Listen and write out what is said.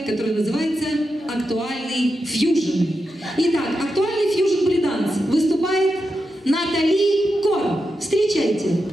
который называется «Актуальный фьюжн». Итак, «Актуальный фьюжн бриданс» выступает Натали Кор. Встречайте!